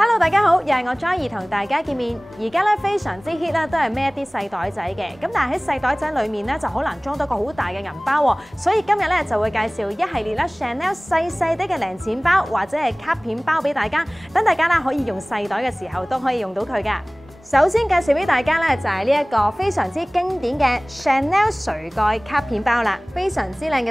Hello，大家好，又系我 Joy 同大家见面。而家咧非常之 hit 啦，都系孭一啲细袋仔嘅。咁但系喺细袋仔里面咧，就好难装到个好大嘅银包。所以今日咧就会介绍一系列咧 Chanel 细细啲嘅零钱包或者系卡片包俾大家，等大家啦可以用细袋嘅时候都可以用到佢噶。首先介紹俾大家咧就係呢一個非常之經典嘅 Chanel 垂蓋卡片包啦，非常之靚嘅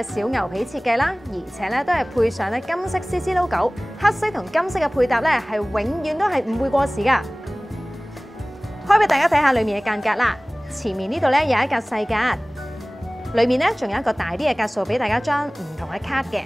小牛皮設計啦，而且咧都係配上咧金色 CC logo，黑色同金色嘅配搭咧係永遠都係唔會過時噶。開俾大家睇下裡面嘅間隔啦，前面呢度咧有一格細格，裡面咧仲有一個大啲嘅格數俾大家裝唔同嘅卡嘅。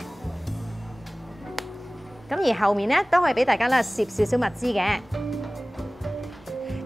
咁而後面咧都可以俾大家咧攝少少物資嘅。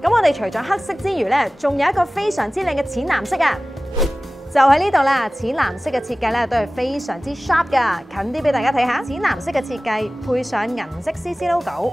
咁我哋除咗黑色之餘咧，仲有一個非常之靚嘅淺藍色啊！就喺呢度啦，淺藍色嘅設計咧都係非常之 sharp 噶，近啲俾大家睇下。淺藍色嘅設計配上銀色 CC logo，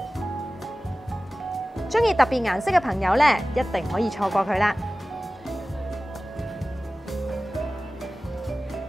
中意特別顏色嘅朋友咧，一定可以錯過佢啦。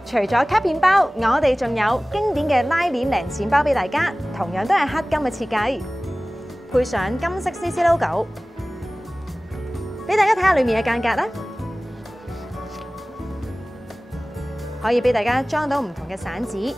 除咗卡片包，我哋仲有經典嘅拉鏈零錢包俾大家，同樣都係黑金嘅設計，配上金色 CC logo。俾大家睇下裏面嘅間隔啦，可以俾大家裝到唔同嘅散紙，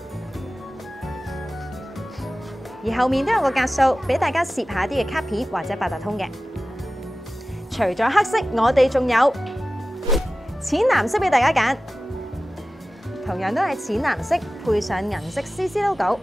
而後面都有個格數俾大家攝下啲嘅卡片或者八達通嘅。除咗黑色，我哋仲有淺藍色俾大家揀，同樣都係淺藍色配上銀色 CC logo。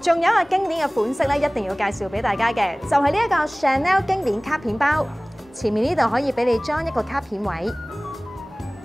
仲有一個經典嘅款式咧，一定要介紹俾大家嘅，就係呢一個 Chanel 經典卡片包。前面呢度可以俾你裝一個卡片位，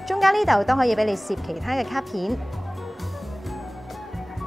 中間呢度都可以俾你攝其他嘅卡片，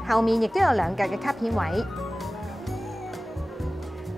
後面亦都有兩格嘅卡片位，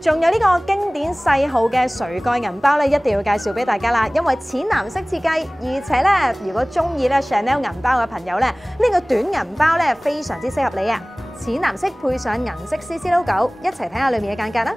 仲有呢個經典細號嘅垂蓋銀包咧，一定要介紹俾大家啦，因為淺藍色設計，而且咧如果中意咧 Chanel 銀包嘅朋友咧，呢個短銀包咧非常之適合你啊！淺藍色配上銀色 CC logo，一齊睇下裏面嘅间隔啦。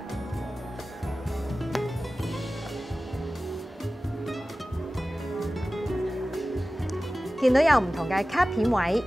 見到有唔同嘅卡片位，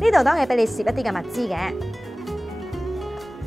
呢度都係俾你攝一啲嘅物資嘅，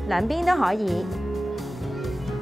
兩邊都可以。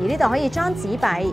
而呢度可以裝紙幣，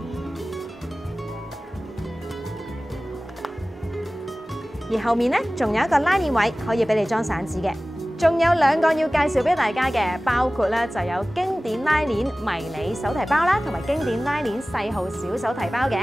而後面呢仲有一個拉鏈位，可以俾你裝散紙嘅。仲有兩個要介紹俾大家嘅，包括咧就有經典拉鏈迷你手提包啦，同埋經典拉鏈細號小手提包嘅，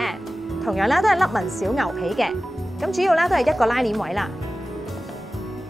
同樣咧都係粒紋小牛皮嘅。咁主要咧都係一個拉鏈位啦，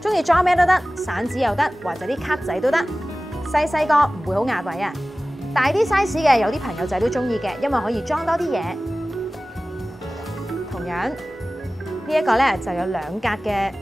中意裝咩都得，散紙又得，或者啲卡仔都得。細細個唔會好壓位啊，大啲 size 嘅有啲朋友仔都中意嘅，因為可以裝多啲嘢。同樣呢一個咧就有兩格嘅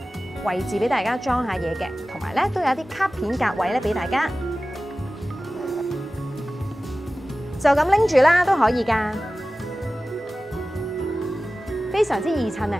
位置俾大家裝下嘢嘅，同埋咧都有啲卡片格位咧俾大家，就咁拎住啦都可以噶，非常之易襯啊！